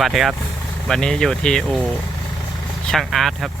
วัสดีครับ วันนี้อยู่ที่อู่ช่างอาร์ตครับ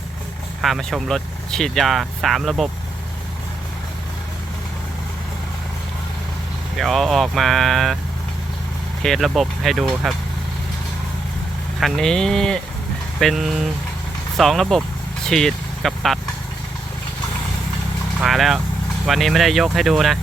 พามาชมรถฉีดยา 3 ระบบ เดี๋ยวออกมาเทสระบบให้ดูครับ คันนี้เป็น 2 ระบบฉีดกับตัด มาแล้ว วันนี้ไม่ได้ยกให้ดูนะ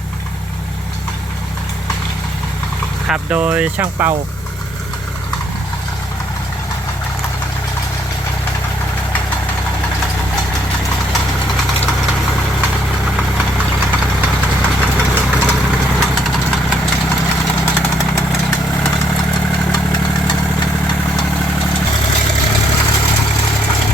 ขับโดยช่างเปา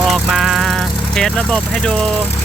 อาออกมาเทสระบบให้ดู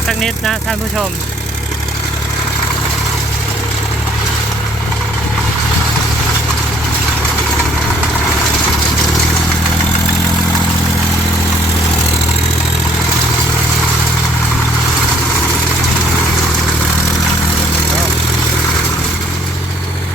สักนิดนะท่านผู้ชม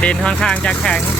ดินค่อนข้างจะแข็ง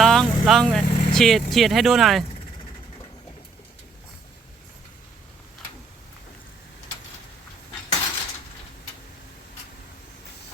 ลองลองฉีดฉีดให้ดูหน่อย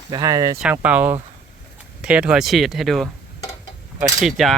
เดี๋ยวให้ช่างเป่าเทสหัวฉีดให้ดู หัวฉีดยา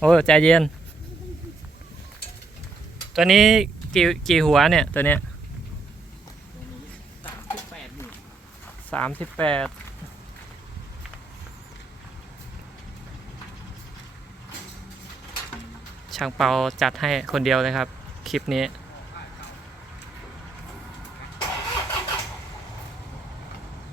โอ้ใจเย็น ตัวนี้กี่กี่หัวเนี่ยตัวเนี้ยสามสิบแปด ช่างเปาจัดให้คนเดียวเลยครับ คลิปนี้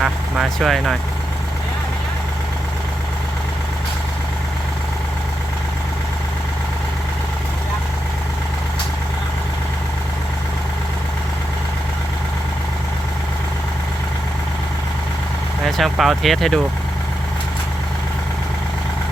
อะ มาช่วยหน่อยให้ช่างเปาเทสให้ดู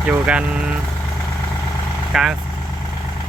อยู่กันกลาง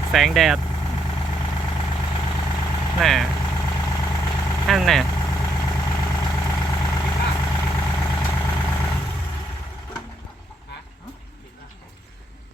แสงแดดน่ะนั่นน่ะ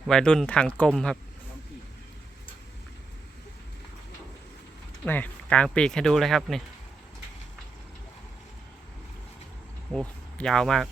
วัยรุ่นทางกลมครับนี่กลางปีกให้ดูเลยครับนี่โอ้ยาวมาก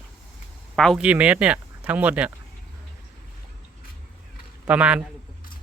เป้ากี่เมตรเนี่ย ทั้งหมดเนี่ย ประมาณ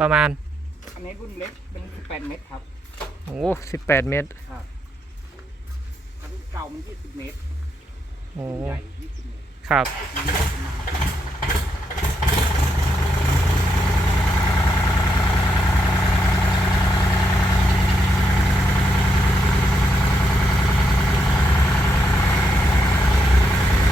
ประมาณ อันนี้รุ่นเล็กเป็น18เมตรครับ โอ้สิบแปดเมตรถ้ารุ่นเก่ามัน20เมตรโอ้ รุ่นใหญ่20เมตรครับอันนี้ประมาณ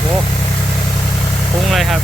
โอ้พุ่งเลยครับ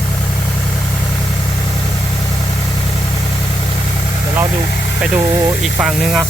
เราดูไปดูอีกฝั่งหนึ่งอะ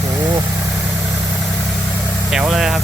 โอ้แถวเลยครับ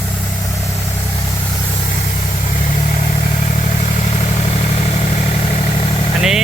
อันนี้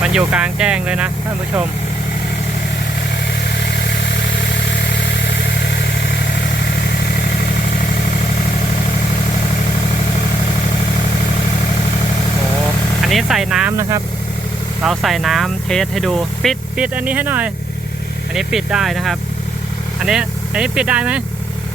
มันอยู่กลางแจ้งเลยนะท่านผู้ชม นี้ใส่น้ำนะครับ เราใส่น้ำเทสให้ดู ปิดปิดอันนี้ให้หน่อย อันนี้ปิดได้นะครับ อันนี้อันนี้ปิดได้ไหม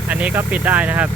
อันนี้ก็ปิดได้นะครับ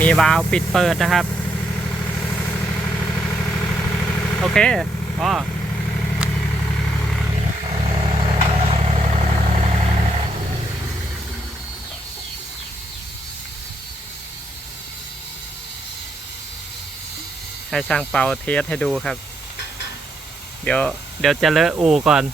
มีวาล์วปิดเปิดนะครับ โอเคพอ ให้ช่างเป่าเทสให้ดูครับ เดี๋ยวเดี๋ยวจะเลอะอูก่อน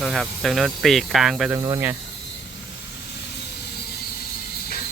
นะครับตรงนู้นปีกกลางไปตรงนู้นไง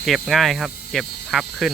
เก็บง่ายครับ เก็บพับขึ้น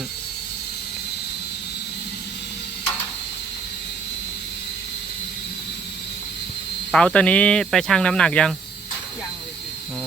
เปาตัวนี้ไปชั่งน้ำหนักยัง ยังเลยสิอ๋อ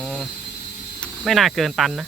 ไม่น่าเกินตันนะ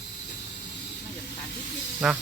น่าจะทานที่นิดเนอะ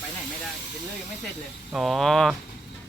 ไปไหนไม่ได้ เป็นเสร็จเลย อ๋อ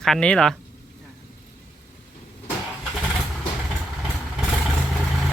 คันนี้เหรอ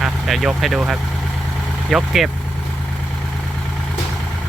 อะเดี๋ยวยกให้ดูครับ ยกเก็บ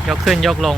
ยกขึ้นยกลง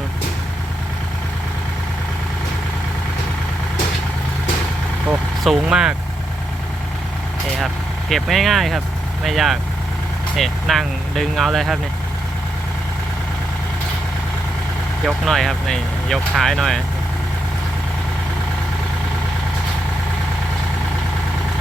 โอ้สูงมากนี่ครับ เก็บง่ายๆครับ ไม่ยากนี่นั่งดึงเอาเลยครับนี่ยกหน่อยครับนี่ยกท้ายหน่อย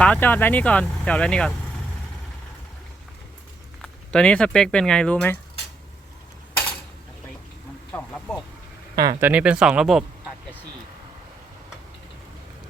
ปล่าจอดไว้นี่ก่อน จอดไว้นี่ก่อน ตัวนี้สเปคเป็นไงรู้ไหมไปมันต้องระบบอ่า ตัวนี้เป็นสองระบบ ตัดกระชีด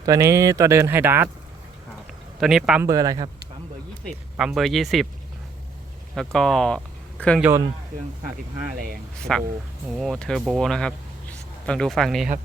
ตัวนี้ตัวเดินไฮดาร์ครับตัวนี้ปั๊มเบอร์อะไรครับ ปั๊มเบอร์ยี่สิบปั๊มเบอร์ยี่สิบแล้วก็เครื่องยนต์ เครื่องห้าสิบห้าแรงสัก โอ้โหโอ้เทอร์โบนะครับต้องดูฝั่งนี้ครับ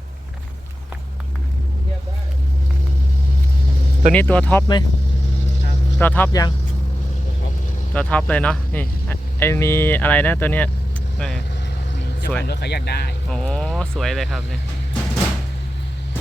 ตัวนี้ตัวท็อปไหมครับตัวท็อปยังครับตัวท็อปเลยเนาะนี่ไอมีอะไรนะตัวเนี้ยเออมีเจ้าสวยของรถเขาอยากได้โอ้สวยเลยครับเนี่ย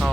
ท่อ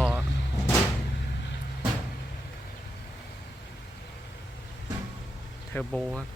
เทอร์โบครับ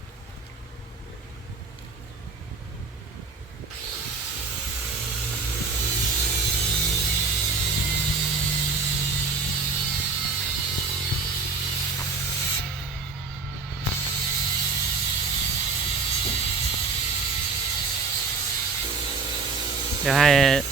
เดี๋ยวให้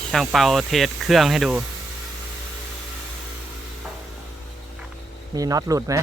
ช่างเปาเทสเครื่องให้ดู มีน็อตหลุดไหม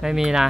ไม่มีนะ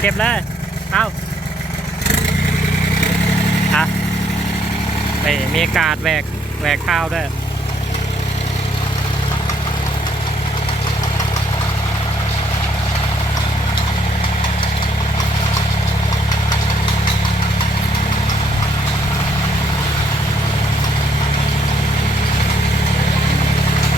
เก็บเลยเอาอะเฮ้ยมีอากาศแหวกแหวกข้าวด้วย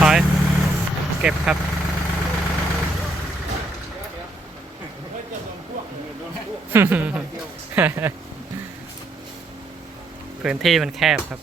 ถอย เก็บครับพื้นที่มันแคบครับ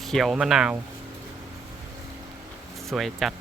เขียวมะนาว สวยจัด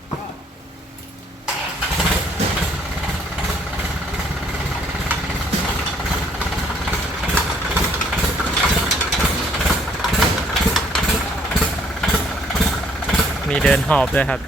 นหอบเลยครับ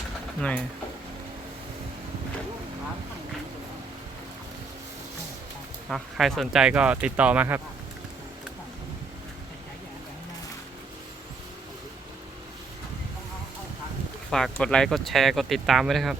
นี่ใครสนใจก็ติดต่อมาครับฝากกดไลค์ กดแชร์ กดติดตามไว้นะครับ